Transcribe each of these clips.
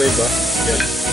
made. Yeah.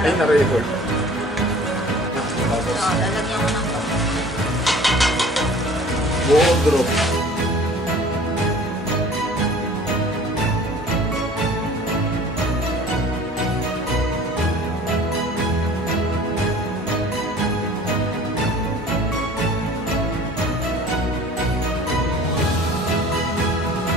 Ay, na-record. Tapos, lalagyan ko ng buo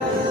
you